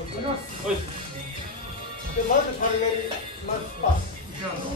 はい。でまず軽めにまずパスパ1ラウンド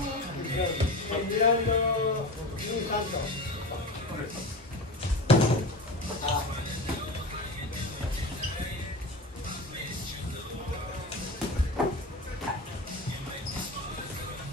2ランド2、3と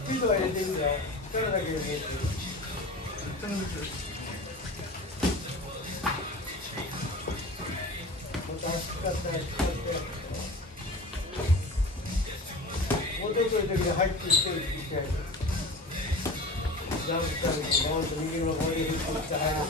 スピードは入れてるんだよ力だけ入れてるもっと足使って足使ってもう出てくる時に入ってきてるってジャンプした時ボンと右のボディフックして入る。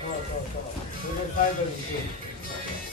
そうそうそう。それでサイドに行く。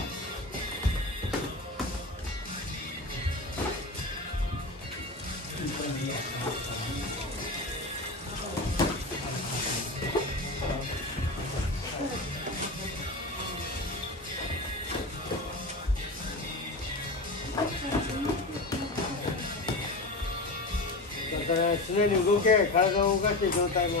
常に動け体を動かして状態も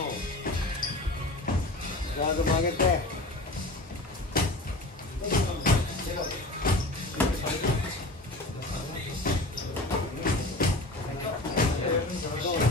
ガードも上げて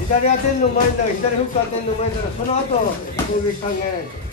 左当てんのうまいんだから左フック当てんのうまいんだからその後攻撃考えないと。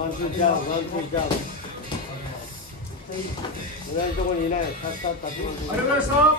ワンツージャンプ、ワンツージャンプ。同じところにいない、さっ。ありがとうございましたは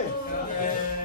い。よけ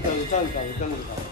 たら打たん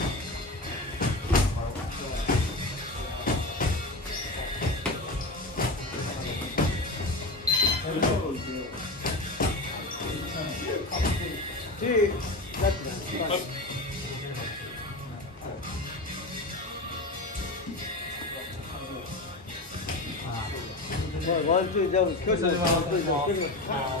ワンツージャンプ、距離ワンツージャンプ、はい。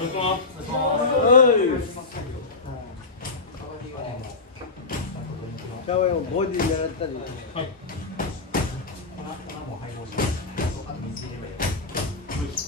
シャワーをボディ狙ったり。はい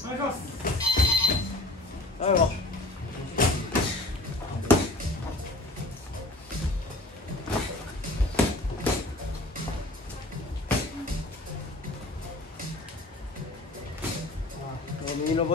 お願いしますはい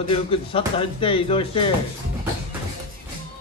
わ。右のボディフックでさっと入って移動して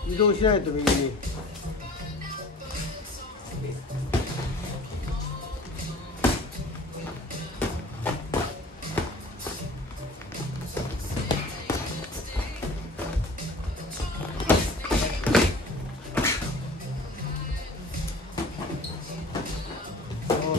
移動しないと右に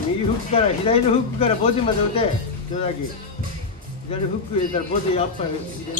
右フックから左のフックからボディまで打てどだけ左フック入れたらボディアッパー入れんの。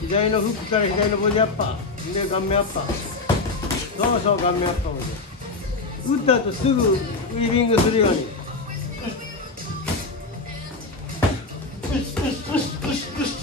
左のフックから左のボディアッパー。で顔面アッパー。そうそう顔面アッパーまで打った後すぐウィービングするように。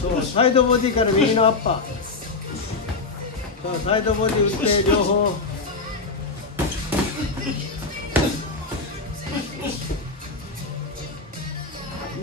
そうサイドボディから右のアッパー。そうサイドボディ打って両方。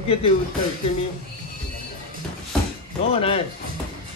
受けて打ったら打ってみ。そうね。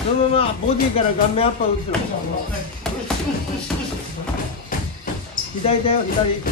そのままボディから顔面アッパー打つの。左だよ左。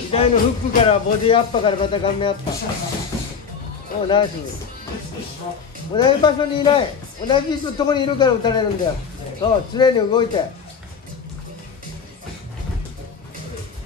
左のフックからボディアッパーからまた顔面アッパーおうナイス同じ場所にいない。同じところにいるから打たれるんだよ。そう常に動いて。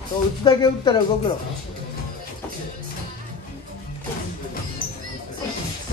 そう打つだけ打ったら動くの。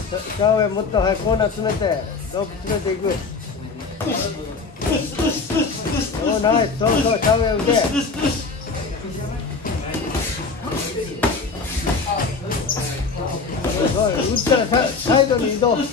シャワーもっと早くコーナー詰めてロープ詰めていく。そうナイスそうそうシャワー打て。そう打ったらササイドに移動。同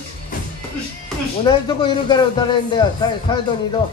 じとこいるから打たれんだよ。サイサイドに移動。はい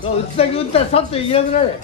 そう打つだけ打ったらさっといけなくなる。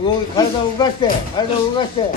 動体を動かして体を動かして。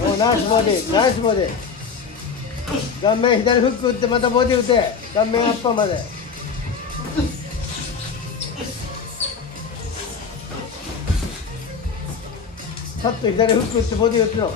もうナイスボディナイスボディ。顔面左フック打ってまたボディ打て。顔面アッパーまで。さっと左フック打ってボディ打つの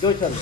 どうしたん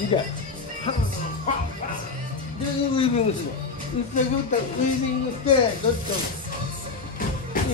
い。いじゃんでウィービングする。の打って打ったらウィービングしてどっちと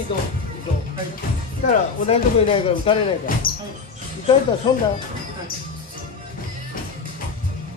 移動移動はいしたら同じとこいないから打たれないから。打たれたら損だよ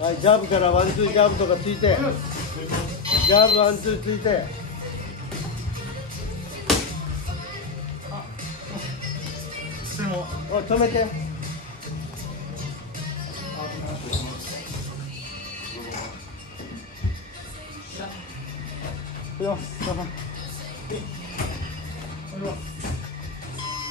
はいジャブからワンツージャブとかついて。ジャブワンツーついて。でも。お止めていいよ我慢は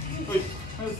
いはい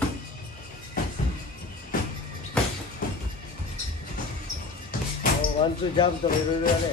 ワンツージャブとかいろいろやれい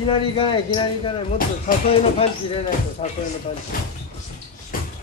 きなりいかないいきなりいかないもっと誘いのパンチ入れないと誘いのパンチ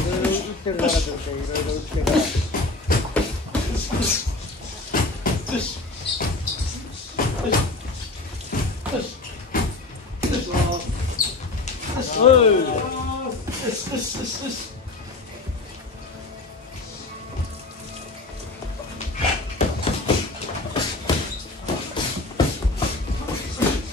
いろいろ打ってるからといっていろいろ打ってから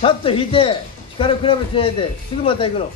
さっと引いて力比べしないですぐまた行くの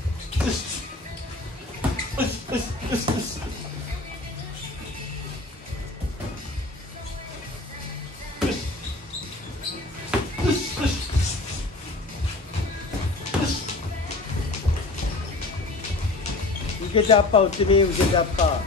いけてアッパー打ってみいけてアッパー。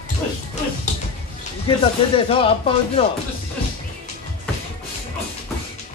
いけた手でそうアッパー打つの。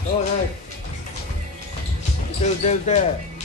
そうナイス打て打て打て。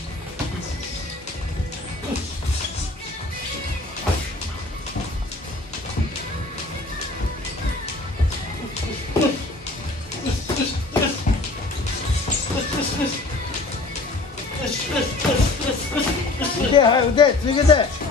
いけはい打て続けて。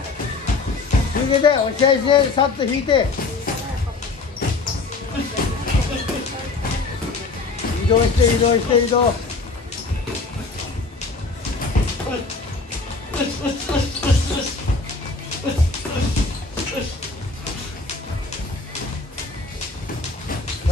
続けて押し合いしないでさっと引いて。移動して移動して移動。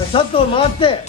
さっと回って。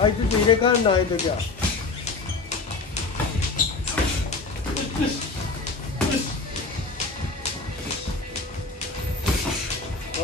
あいつと入れ替わるのああいう時は。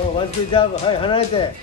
ワンツージャブはい離れて。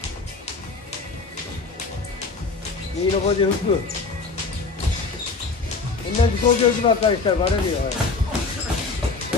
右のボディフック。同じ攻撃ばっかりしたらバレるよ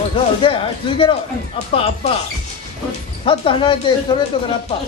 おい。そうではい続けろ。アッパーアッパー。さっと離れてストレートからアッパー。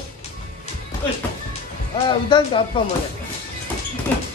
ああ打たんとアッパーまで。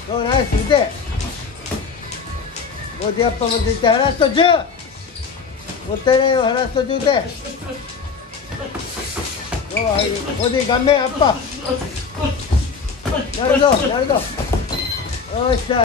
そうナイス打て。ボディアッパーまでいてラスト10もったいないよラスト10で 어디 갔네 아빠 내려줘 내려줘 어이